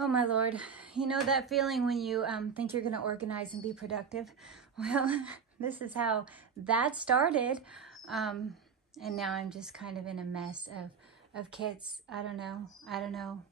Oh my Lord, you know that feeling when you um, think you're going to organize and be productive? Well, this is how that started. Um, and now I'm just kind of in a mess of, of kits. I don't know. I don't know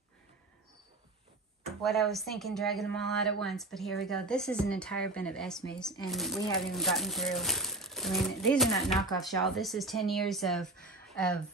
what I was thinking, dragging them all out at once. But here we go. This is an entire bin of Esme's, and we haven't even gotten through. I mean, these are not knockoffs, y'all. This is 10 years of, of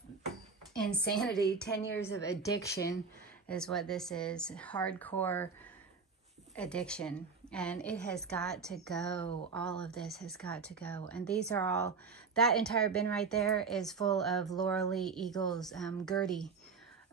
insanity, 10 years of addiction is what this is. Hardcore addiction. And it has got to go. All of this has got to go. And these are all, that entire bin right there is full of Laura Lee Eagles um, Gertie.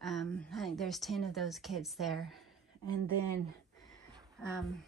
Um, I think there's 10 of those kits there. And then, um,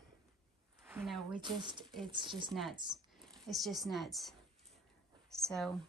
you know, we just, it's just nuts. It's just nuts. So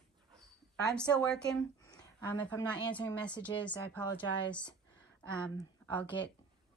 I'm still working. Um, if I'm not answering messages, I apologize. Um, I'll get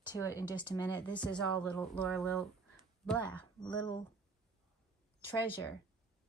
to it in just a minute. This is all little Laura Lil, blah, little treasure.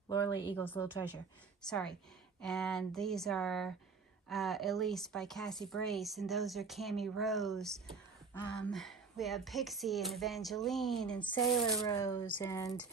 Laura Lee Eagles Little Treasure. Sorry. And these are uh, Elise by Cassie Brace, and those are Cami Rose. Um, we have Pixie and Evangeline and Sailor Rose and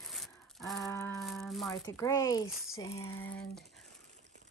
uh, Martha Grace and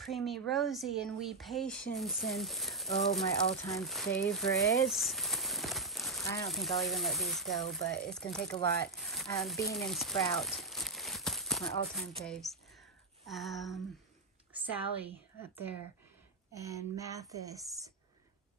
Preemie Rosie and Wee Patience and oh my all-time favorites. I don't think I'll even let these go, but it's gonna take a lot. Um, Bean and Sprout, my all-time faves. Um, Sally up there, and Mathis,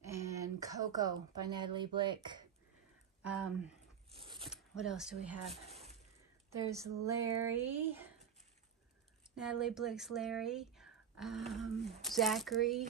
and Coco by Natalie Blick. Um, what else do we have? There's Larry, Natalie Blick's Larry um, Zachary,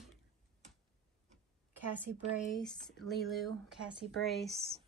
Cassie Brace, Lilu, Cassie Brace.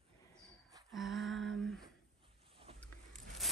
Um,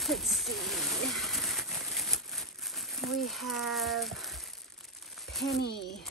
let's see. We have Penny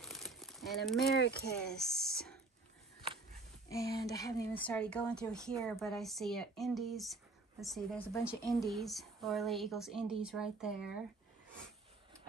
and Americus. And I haven't even started going through here, but I see Indies. Let's see, there's a bunch of Indies. Laura Lee Eagles Indies right there.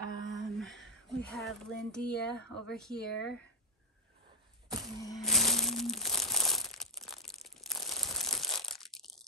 Um, we have Lindia over here.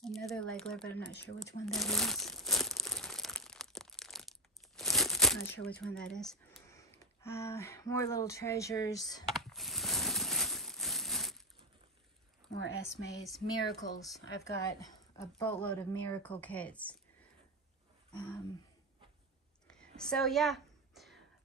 And another Legler, but I'm not sure which one that is. Not sure which one that is. Uh, more little treasures. More Esme's. Miracles. I've got a boatload of miracle kits. Um, so yeah,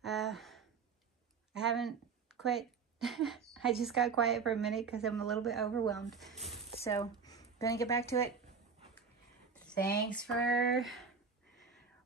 uh, I haven't quit. I just got quiet for a minute because I'm a little bit overwhelmed. So, gonna get back to it. Thanks for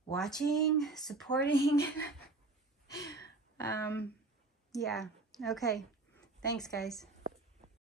watching, supporting. um, yeah, okay. Thanks, guys.